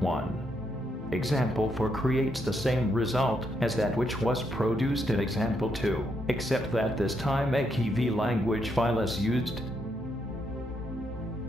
1. Example 4 creates the same result as that which was produced in example 2, except that this time a KV language file is used.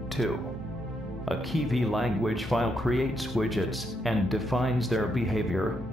2. A KV language file creates widgets and defines their behavior.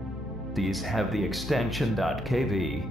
These have the extension .kv.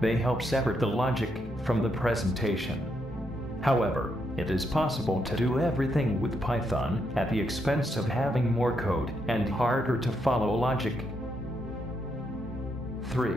They help separate the logic from the presentation. However, it is possible to do everything with Python at the expense of having more code and harder to follow logic. 3.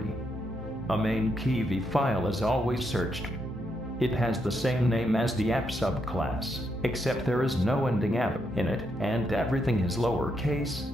A main KV file is always searched it has the same name as the app subclass, except there is no ending app in it and everything is lowercase.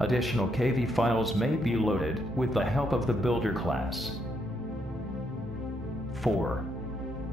Additional KV files may be loaded with the help of the builder class. 4.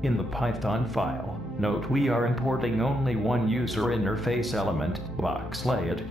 In the Python file, note we are importing only one user interface element, boxlayout.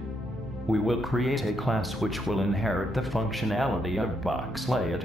We will create a class which will inherit the functionality of boxlayout.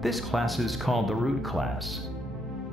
This class is called the root class.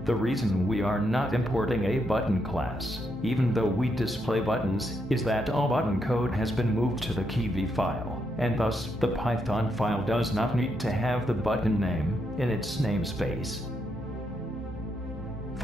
The reason we are not importing a button class, even though we display buttons, is that all button code has been moved to the KV file, and thus the Python file does not need to have the button name in its namespace.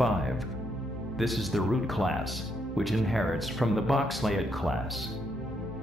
5. This is the root class, which inherits from the boxlayout class.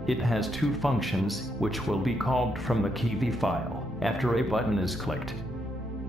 It has two functions which will be called from the KV file after a button is clicked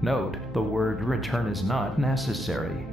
Note, the word return is not necessary.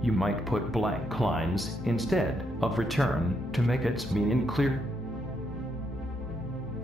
You might put blank lines instead of return to make its meaning clear.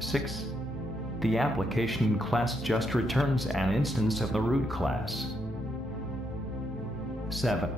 6. The application class just returns an instance of the root class. 7.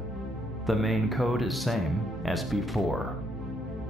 The main code is same as before.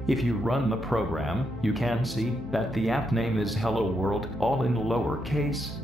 If you run the program, you can see that the app name is Hello World all in lowercase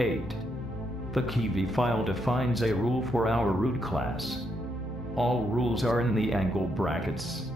8. The KV file defines a rule for our root class. All rules are in the angle brackets.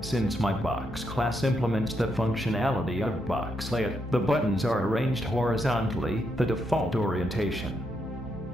Since my box class implements the functionality of box layout, the buttons are arranged horizontally, the default orientation.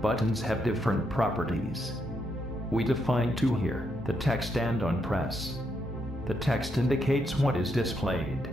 Buttons have different properties. We define two here, the text and on press. The text indicates what is displayed.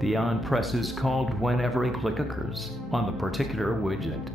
The on press is called whenever a click occurs on the particular widget.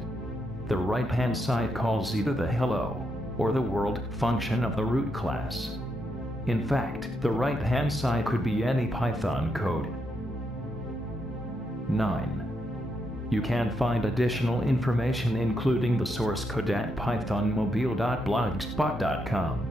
The right-hand side calls either the hello or the world function of the root class. In fact, the right-hand side could be any Python code. 9. You can find additional information including the source code at pythonmobile.blogspot.com.